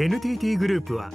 NTT グループは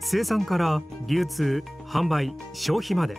生産から流通販売消費まで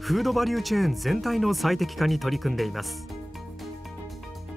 フードバリューチェーン全体の最適化に取り組んでいます。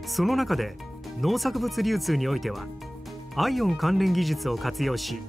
その中で農作物流通においてはアイオン関連技術を活用し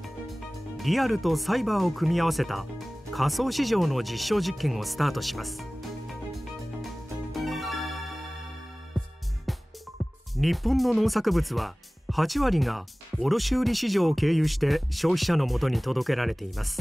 リアルとサイバーを組み合わせた仮想市場の実証実験をスタートします。日本の農作物は8割が卸売市場を経由して消費者のもとに届けられています。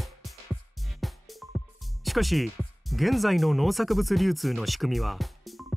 しかし現在の農作物流通の仕組みは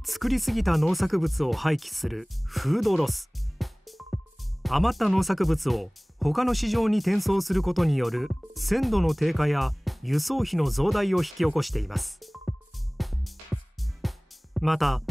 作りすぎた農作物を廃棄するフードロス。余った農作物を他の市場に転送することによる鮮度の低下や輸送費の増大を引き起こしています。また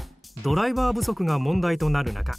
ドライバー不足が問題となる中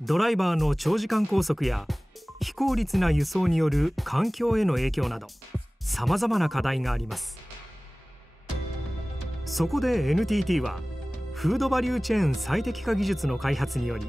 ドライバーの長時間拘束や非効率な輸送による環境への影響などさまざまな課題があります。そこで NTT はフードバリューチェーン最適化技術の開発により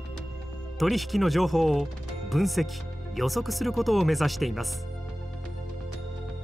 取引の情報を分析予測することを目指しています。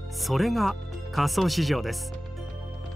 それが仮想市場です。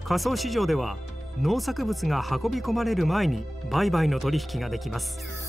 仮想市場では農作物が運び込まれる前に売買の取引ができます。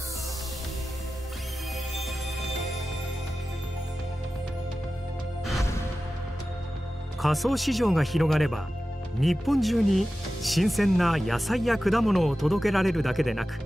仮想市場が広がれば日本中に新鮮な野菜や果物を届けられるだけでなく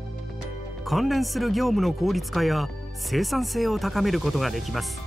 関連する業務の効率化や生産性を高めることができます。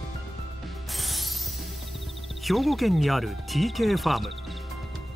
兵庫県にある TK ファーム。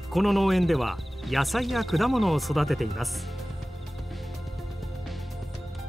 この農園では野菜や果物を育てています。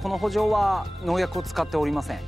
この補助は農薬を使っておりません。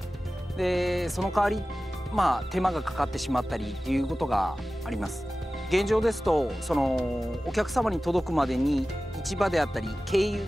でその代わりまあ手間がかかってしまったりということがあります。現状ですとそのお客様に届くまでに市場であったり経由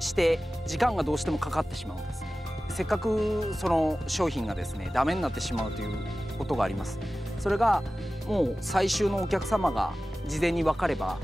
して時間がどうしてもかかってしまうんです。せっかくその商品がですねダメになってしまうということがあります。それがもう最終のお客様が事前に分かれば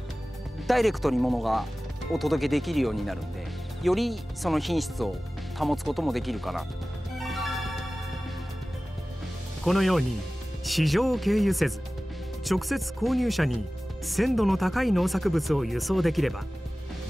ダイレクトに物がお届けできるようになるんでよりその品質を保つこともできるかなこのように市場を経由せず直接購入者に鮮度の高い農作物を輸送できれば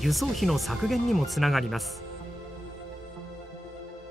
輸送費の削減にもつながります。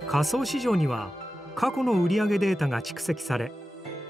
仮想市場には過去の売上データが蓄積され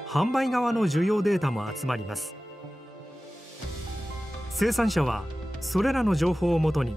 販売側の需要データも集まります。生産者はそれらの情報をもとに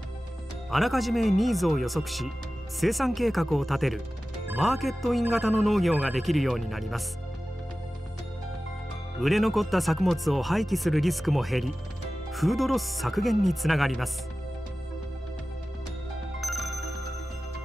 あらかじめニーズを予測し生産計画を立てるマーケットイン型の農業ができるようになります。売れ残った作物を廃棄するリスクも減りフードロス削減につながります。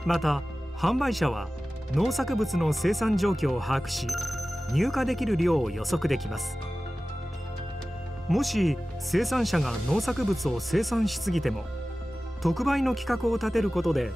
また販売者は農作物の生産状況を把握し入荷できる量を予測できます。もし生産者が農作物を生産しすぎても特売の企画を立てることで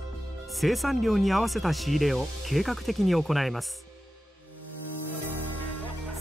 生産量に合わせた仕入れを計画的に行えます。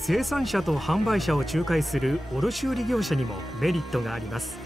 生産者と販売者を仲介する卸売業者にもメリットがあります。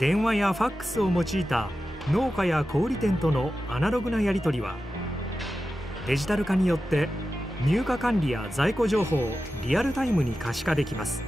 電話やファックスを用いた農家や小売店とのアナログなやり取りはデジタル化によって入荷管理や在庫情報をリアルタイムに可視化できます。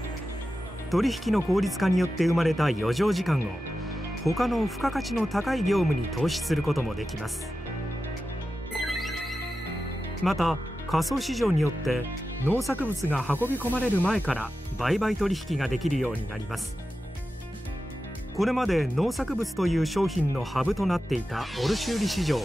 取引の効率化によって生まれた余剰時間を他の付加価値の高い業務に投資することもできます。また仮想市場によって農作物が運び込まれる前から売買取引ができるようになります。これまで農作物という商品のハブとなっていた卸売市場は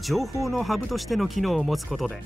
情報のハブとしての機能を持つことで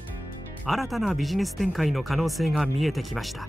新たなビジネス展開の可能性が見えてきました。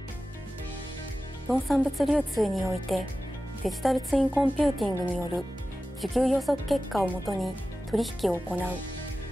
農産物流通においてデジタルツインコンピューティングによる需給予測結果をもとに取引を行う。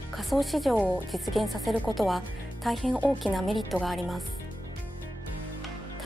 仮想市場を実現させることは大変大きなメリットがあります。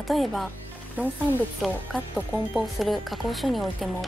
例えば農産物をカット梱包する加工所においても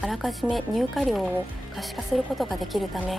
あらかじめ入荷量を可視化することができるため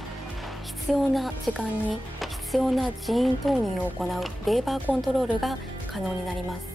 必要な時間に必要な人員投入を行うレーバーコントロールが可能になります。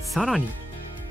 さらに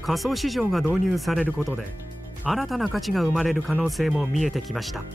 仮想市場が導入されることで新たな価値が生まれる可能性も見えてきました。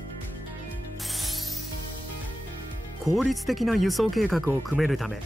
効率的な輸送計画を組めるため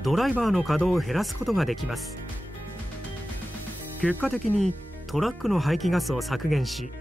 ドライバーの稼働を減らすことができます。結果的にトラックの排気ガスを削減し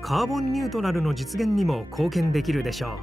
カーボンニュートラルの実現にも貢献できるでしょ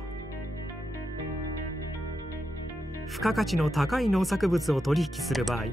う。付加価値の高い農作物を取引する場合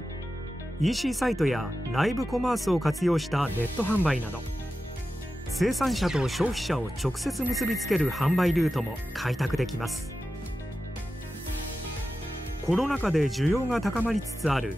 EC サイトやライブコマースを活用したネット販売など生産者と消費者を直接結びつける販売ルートも開拓できます。コロナ禍で需要が高まりつつある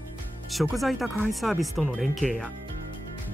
食材宅配サービスとの連携や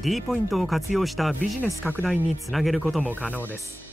D ポイントを活用したビジネス拡大につなげることも可能です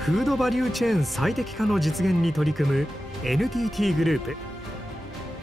フードバリューチェーン最適化の実現に取り組む NTT グループ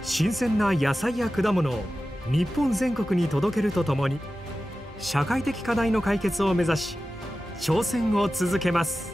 新鮮な野菜や果物を日本全国に届けるとともに社会的課題の解決を目指し挑戦を続けます。